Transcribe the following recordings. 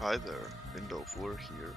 Hi there, Indo4 here.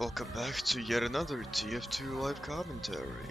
Welcome back to yet another TF2 live commentary.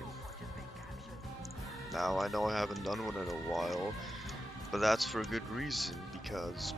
Now, I know I haven't done one in a while, but that's for a good reason, because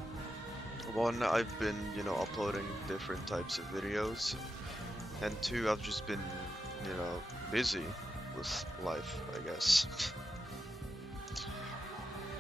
one, I've been, you know, uploading different types of videos, and two, I've just been, you know, busy with life, I guess.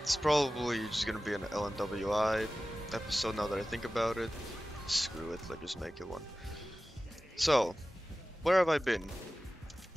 it's probably just gonna be an LNWI episode now that I think about it. Screw it, let's just make it one. So, where have I been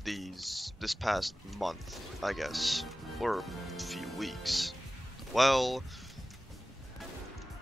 these this past month, I guess, or a few weeks? Well,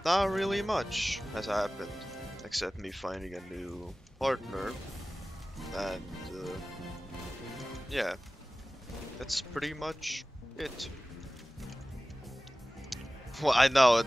not really much has happened, except me finding a new partner, and uh, yeah, that's pretty much it. Well, I know it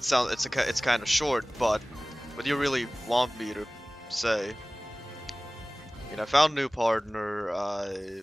sounds it's a it's kind of short, but what do you really want me to say? I mean, I found a new partner. I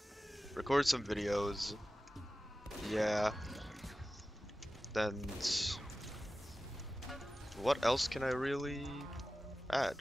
recorded some videos. Yeah. Then what else can I really add?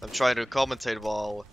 I'm trying to commentate while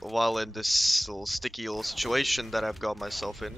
while in this little sticky little situation that I've got myself in.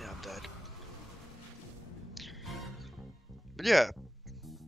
Yeah, I'm dead. But yeah,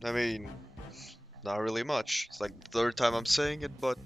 I mean, not really much. It's like the third time I'm saying it, but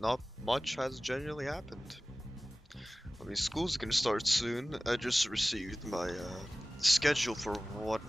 not much has genuinely happened. I mean, school's gonna start soon. I just received my uh, schedule for what,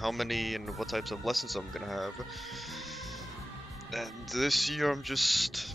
how many, and what types of lessons I'm gonna have. And this year, I'm just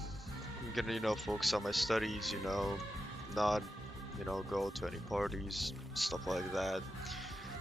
gonna, you know, focus on my studies. You know, not, you know, go to any parties, stuff like that.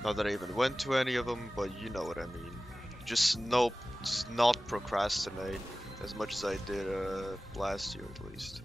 Not that I even went to any of them, but you know what I mean. Just no, just not procrastinate as much as I did uh, last year at least.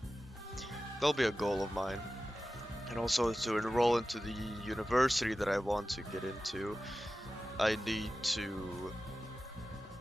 That'll be a goal of mine. And also to enroll into the university that I want to get into, I need to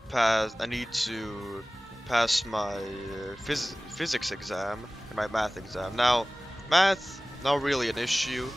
pass. I need to pass my uh, phys physics exam and my math exam. Now, math not really an issue.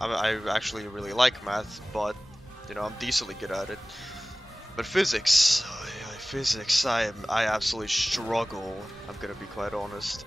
I, I actually really like math, but you know I'm decently good at it. But physics, physics, I am, I absolutely struggle. I'm gonna be quite honest.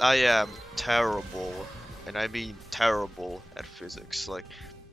I am terrible, and I mean terrible at physics. Like,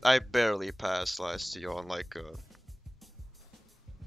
I barely passed last year on like a,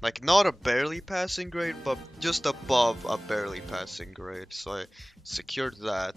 like not a barely passing grade, but just above a barely passing grade. So I secured that.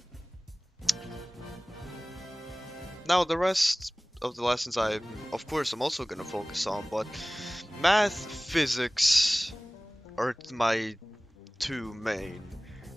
Now the rest of the lessons I, of course, I'm also gonna focus on, but math, physics are my two main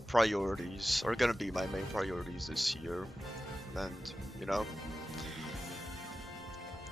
priorities, are gonna be my main priorities this year. And, you know,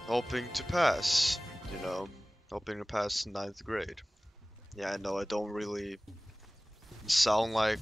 hoping to pass, you know, hoping to pass ninth grade. Yeah, I know I don't really sound like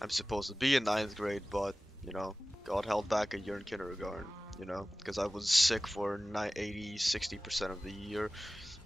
I'm supposed to be in ninth grade, but, you know, got held back a year in kindergarten, you know, because I was sick for 80, 60% of the year.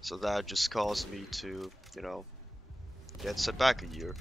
So that just caused me to, you know, get set back a year.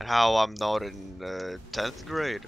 And how I'm not in uh, 10th grade.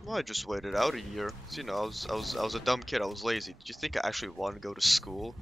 Well, I just waited out a year. You know, I was, I was, I was a dumb kid. I was lazy. Did you think I actually wanted to go to school?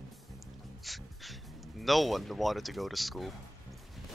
no one wanted to go to school.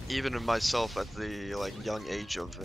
Even myself at the like young age of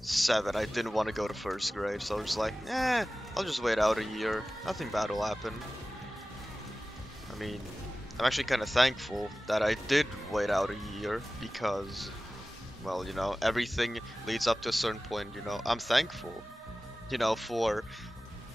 seven, I didn't want to go to first grade. So I was like, eh, I'll just wait out a year. Nothing bad will happen. I mean, I'm actually kind of thankful that I did wait out a year because, well, you know, everything leads up to a certain point, you know, I'm thankful, you know, for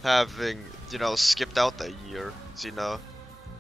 having, you know, skipped out that year, you know.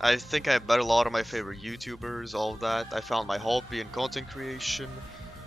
I think I met a lot of my favorite YouTubers, all of that. I found my hobby in content creation,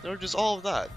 know, just all of that.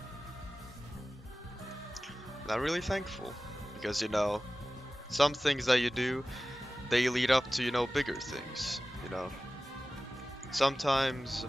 I'm really thankful because, you know, some things that you do, they lead up to, you know, bigger things, you know sometimes,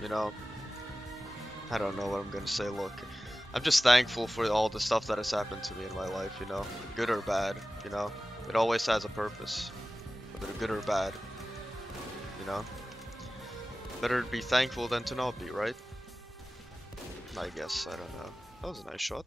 you know, I don't know what I'm gonna say. Look, I'm just thankful for all the stuff that has happened to me in my life, you know, good or bad, you know, it always has a purpose, whether good or bad, you know. Better to be thankful than to not be, right? I guess, I don't know. That was a nice shot.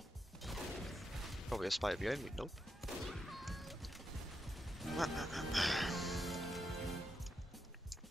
Probably a spy behind me, nope.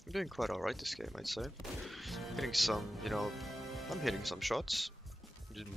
I'm doing quite alright this game, I'd say. Hitting some, you know, I'm hitting some shots.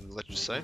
Let's just say.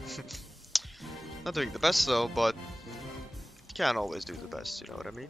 Not doing the best though, but you can't always do the best. You know what I mean?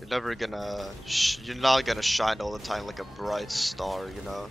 You're never gonna. you're not gonna shine all the time like a bright star. You know.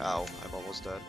Ow! I'm almost dead.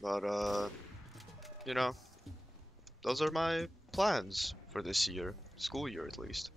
But uh, you know, those are my plans for this year, school year at least.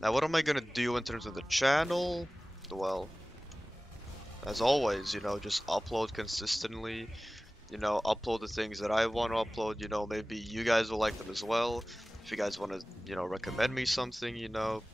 Now, what am I gonna do in terms of the channel? Well, as always, you know, just upload consistently. You know, upload the things that I want to upload. You know, maybe you guys will like them as well. If you guys want to, you know, recommend me something, you know,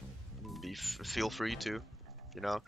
be feel free to. You know,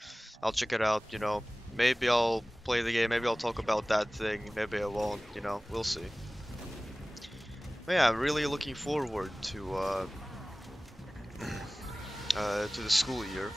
I'll check it out. You know, maybe I'll play the game. Maybe I'll talk about that thing. Maybe I won't. You know, we'll see. Yeah, I'm really looking forward to uh, uh, to the school year.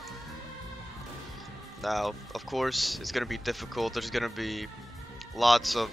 Now, of course, it's gonna be difficult. There's gonna be lots of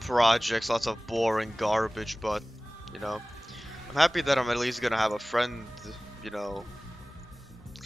projects, lots of boring garbage, but you know, I'm happy that I'm at least gonna have a friend, you know,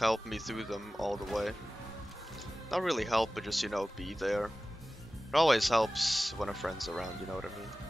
help me through them all the way. Not really help, but just, you know, be there. It always helps when a friend's around, you know what I mean?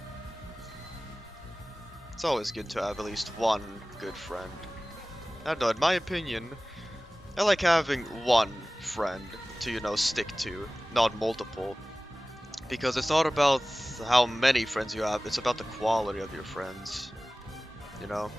It's always good to have at least one good friend. I don't know, in my opinion, I like having one friend to, you know, stick to, not multiple. Because it's not about how many friends you have, it's about the quality of your friends. You know?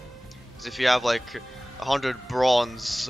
Because if you have like a hundred bronze,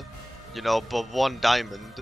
you know, but one diamond,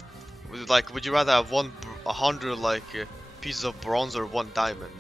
like, would you rather have one, a hundred like pieces of bronze or one diamond?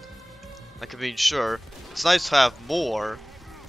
Like, I mean, sure, it's nice to have more,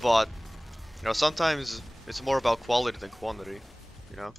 but you know, sometimes it's more about quality than quantity. You know.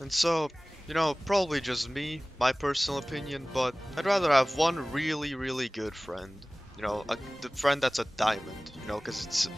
And so, you know, probably just me, my personal opinion, but I'd rather have one really, really good friend. You know, a the friend that's a diamond, you know, because it's,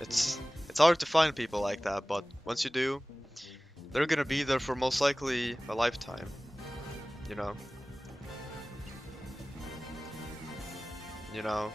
it's, it's hard to find people like that, but once you do, they're gonna be there for most likely a lifetime, you know. You know,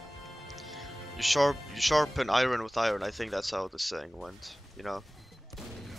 you sharp, you sharpen iron with iron, I think that's how the saying went, you know.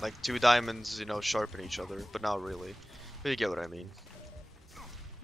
Like two diamonds, you know, sharpen each other, but not really. But you get what I mean.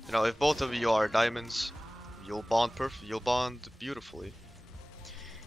You know, if both of you are diamonds, you'll bond perfect. You'll bond beautifully.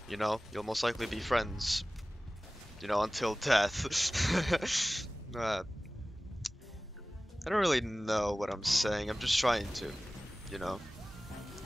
You know, you'll most likely be friends. You know, until death. uh, I don't really know what I'm saying. I'm just trying to, you know,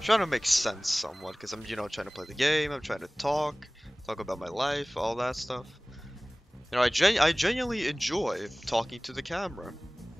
trying to make sense somewhat because I'm, you know, trying to play the game. I'm trying to talk, talk about my life, all that stuff. You know, I, gen I genuinely enjoy talking to the camera.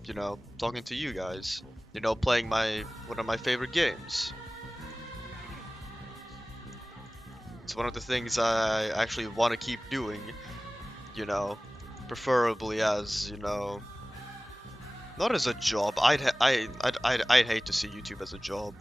You know, talking to you guys. You know, playing my one of my favorite games. It's one of the things I actually want to keep doing. You know, preferably as you know, not as a job. I'd I I'd, I'd I'd hate to see YouTube as a job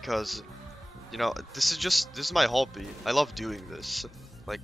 because you know this is just this is my hobby. I love doing this. Like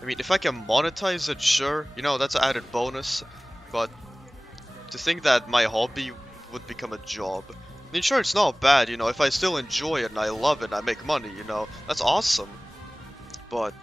I mean, if I can monetize it, sure, you know, that's an added bonus, but to think that my hobby would become a job, I mean, sure, it's not bad, you know, if I still enjoy it and I love it and I make money, you know, that's awesome, but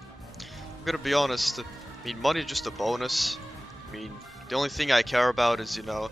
I'm gonna be honest, I mean, money is just a bonus, I mean, the only thing I care about is, you know,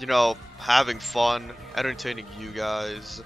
you know, having fun, entertaining you guys,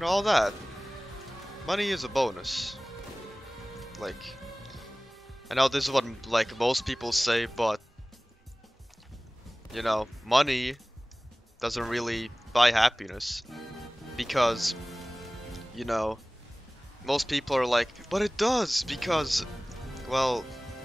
know, all that. Money is a bonus. Like, I know this is what like most people say, but you know, money doesn't really buy happiness because you know most people are like, but it does because well,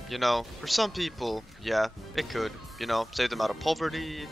you know, for some people, yeah, it could, you know, save them out of poverty,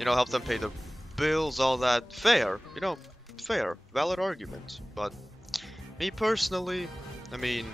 you know, help them pay the bills, all that. Fair, you know, fair, valid argument. But me personally, I mean,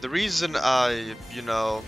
the reason I, you know,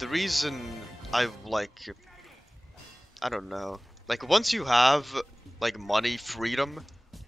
the reason I like, I don't know, like once you have like money, freedom,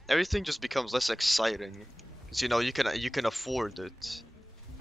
everything just becomes less exciting. Cause you know you can you can afford it.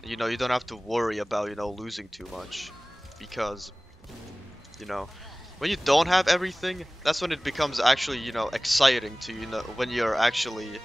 You know you don't have to worry about you know losing too much, because you know when you don't have everything, that's when it becomes actually you know exciting to you know when you're actually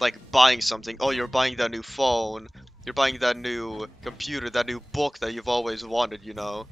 like buying something. Oh, you're buying that new phone you're buying that new computer, that new book that you've always wanted, you know.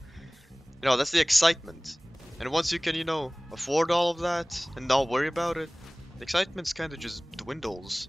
You know, that's the excitement. And once you can, you know, afford all of that and not worry about it, the excitement's kind of just dwindles,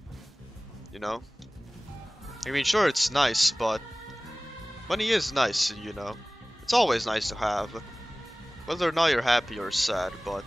you know. I mean, sure, it's nice, but money is nice, you know. It's always nice to have, whether or not you're happy or sad, but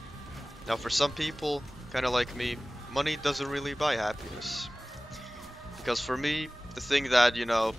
now for some people, kind of like me, money doesn't really buy happiness. Because for me, the thing that, you know,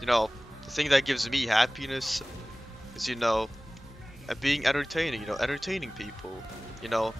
you know, the thing that gives me happiness is, you know, being entertaining, you know, entertaining people, you know,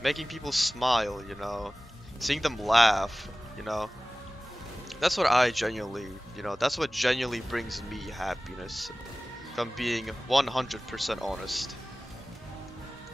making people smile, you know, seeing them laugh, you know. That's what I genuinely, you know, that's what genuinely brings me happiness. I'm being 100% honest.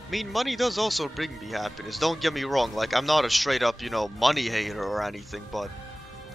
I mean, money does also bring me happiness, don't get me wrong, like, I'm not a straight up, you know, money hater or anything, but,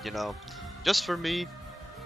you know, just for me,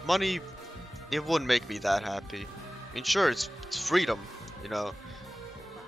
money, it wouldn't make me that happy. I mean, sure, it's, it's freedom, you know,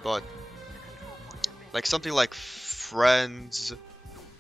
but, like, something like friends,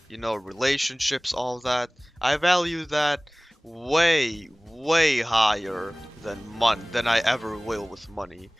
you know, relationships, all that, I value that way, way higher than money, than I ever will with money,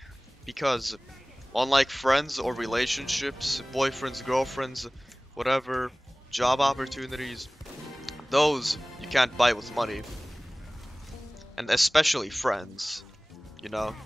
because Unlike friends or relationships, boyfriends, girlfriends, whatever, job opportunities, those you can't buy with money. And especially friends, you know?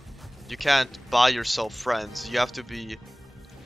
You can't buy yourself friends. You have to be,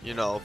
you know,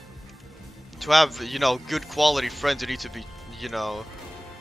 to have, you know, good quality friends, you need to be, you know,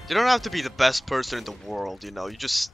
you don't have to be the best person in the world, you know, you just,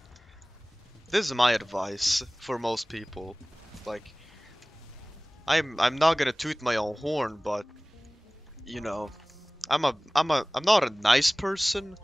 this is my advice for most people, like, I'm I'm not gonna toot my own horn, but you know, I'm a I'm a I'm not a nice person,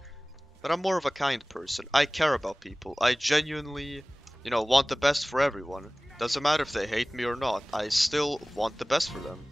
but I'm more of a kind person. I care about people. I genuinely, you know, want the best for everyone. Doesn't matter if they hate me or not. I still want the best for them.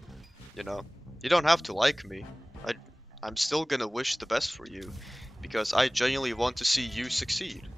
You know, you don't have to like me. I I'm still gonna wish the best for you because I genuinely want to see you succeed.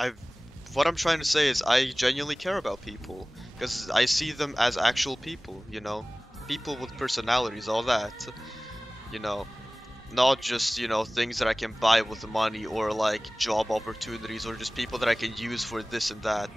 I what I'm trying to say is I genuinely care about people. Because I see them as actual people, you know? People with personalities, all that. You know? Not just, you know, things that I can buy with money or like job opportunities or just people that I can use for this and that.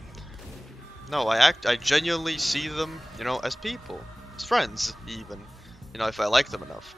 No, I act I genuinely see them, you know, as people. As friends, even. You know, if I like them enough.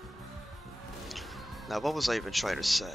Now, what was I even trying to say?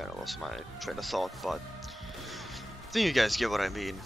Kinda lost my train of thought, but... I think you guys get what I mean.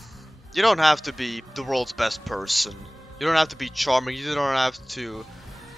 You don't have to be the world's best person. You don't have to be charming. You don't have to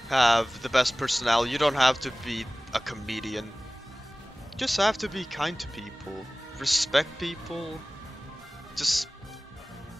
have the best personality. You don't have to be a comedian. You just have to be kind to people. Respect people. Just,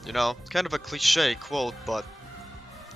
you know, kind of a cliche quote, but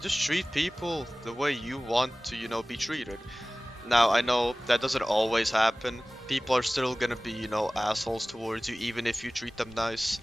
just treat people the way you want to, you know, be treated. Now, I know that doesn't always happen. People are still gonna be, you know, assholes towards you, even if you treat them nice.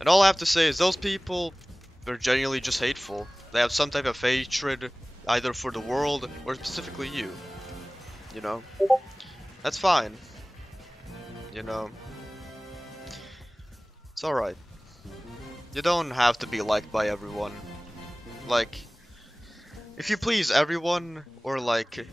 And all I have to say is those people, they're genuinely just hateful. They have some type of hatred, either for the world or specifically you. You know? That's fine. You know? It's alright. You don't have to be liked by everyone. Like, if you please everyone, or like,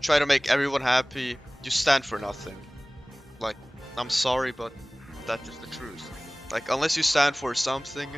try to make everyone happy, you stand for nothing. Like, I'm sorry, but that's just the truth. Like, unless you stand for something,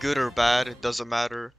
good or bad, it doesn't matter.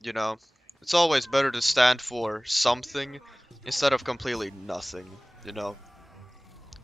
You know, it's always better to stand for something instead of completely nothing, you know.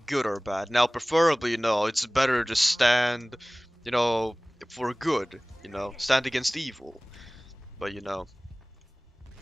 Good or bad. Now, preferably, you know, it's better to stand, you know, for good, you know, stand against evil. But, you know,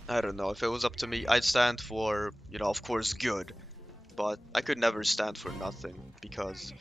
I don't know, if it was up to me, I'd stand for, you know, of course, good. But I could never stand for nothing, because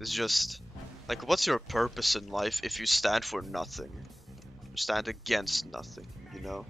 it's just, like, what's your purpose in life if you stand for nothing? stand against nothing, you know?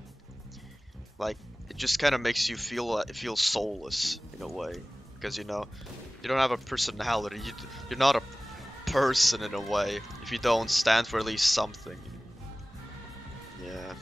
Like, it just kind of makes you feel uh, feel soulless in a way, because you know, you don't have a personality. You, you're not a person in a way if you don't stand for at least something. Yeah,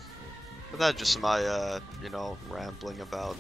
but that's just my uh, you know, rambling about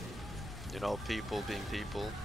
you know people being people.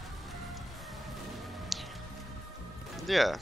Yeah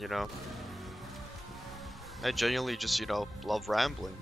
you know. I genuinely just, you know, love rambling.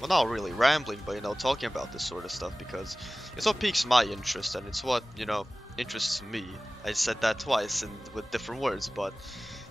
Well, not really rambling, but, you know, talking about this sort of stuff because it's what piques my interest and it's what, you know, interests me. I said that twice and with different words, but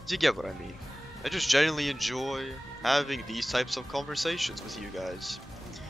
do you get what I mean. I just genuinely enjoy having these types of conversations with you guys.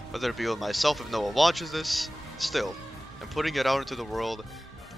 Whether it be with myself if no one watches this, still, I'm putting it out into the world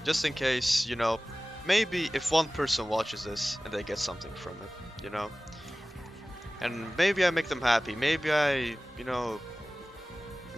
just in case, you know, maybe if one person watches this and they get something from it, you know? And maybe I make them happy, maybe I, you know,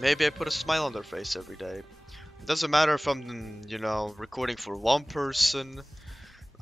maybe I put a smile on their face every day. It doesn't matter if I'm, you know, recording for one person,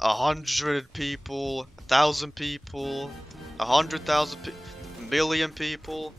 a hundred people, a thousand people, a hundred thousand, pe million people.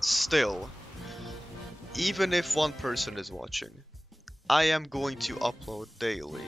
Still, even if one person is watching, I am going to upload daily.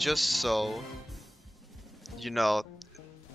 Just so, you know,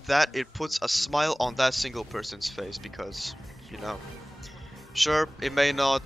that it puts a smile on that single person's face because, you know, sure, it may not,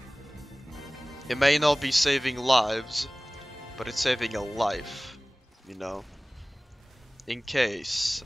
it may not be saving lives, but it's saving a life you know? In case,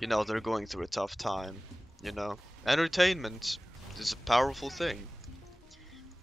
you know, they're going through a tough time, you know? Entertainment is a powerful thing.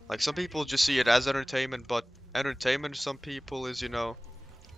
Like, some people just see it as entertainment, but entertainment some people is, you know,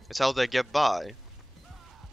it's how they get by.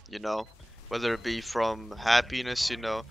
You know? Whether it be from happiness, you know,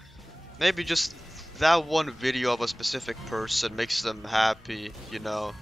maybe just that one video of a specific person makes them happy, you know?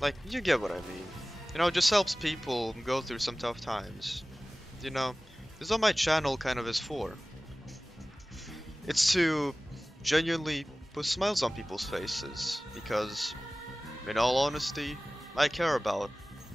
Like, you get what I mean. You know, it just helps people go through some tough times. You know, this is what my channel kind of is for. It's to genuinely put smiles on people's faces, because, in all honesty, I care about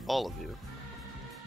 all of you.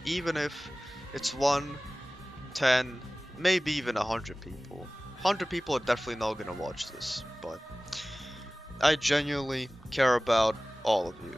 Even if it's one, ten, maybe even a hundred people. Hundred people are definitely not gonna watch this, but I genuinely care about all of you.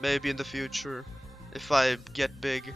Maybe in the future, if I get big,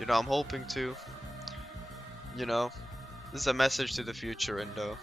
you know, I'm hoping to. You know, this is a message to the future, Indo.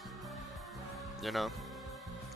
You know,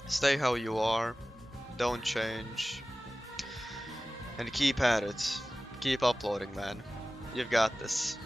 stay how you are, don't change, and keep at it. Keep uploading, man. You've got this.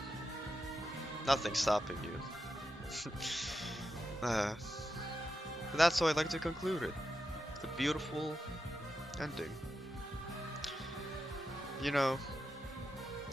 Nothing's stopping you. uh, that's how I'd like to conclude it. A beautiful ending you know,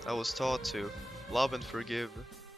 I was taught to love and forgive,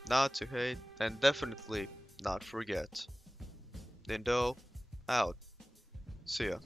not to hate, and definitely not forget. Indo, out. See ya.